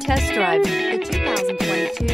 Test drive the 2022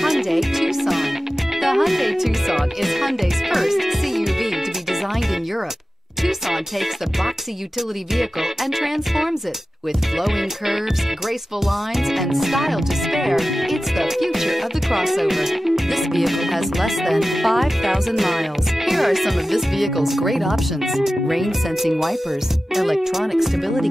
Hyundai Tucson. The Hyundai Tucson is Hyundai's first CUV to be designed in Europe. Tucson takes the boxy utility vehicle and transforms it. With flowing curves, graceful lines, and style to spare, it's the future of the crossover. This vehicle has less than 5,000 miles. Here are some of this vehicle's great options. Rain sensing wipers, electronic stability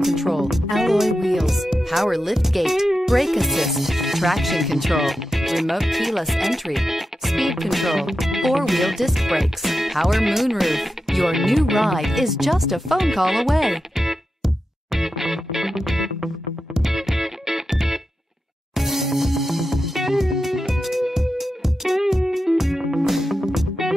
control, alloy wheels, power lift gate, brake assist, traction control, remote keyless entry, speed control, four-wheel disc brakes, power moonroof. Your new ride is just a phone call away.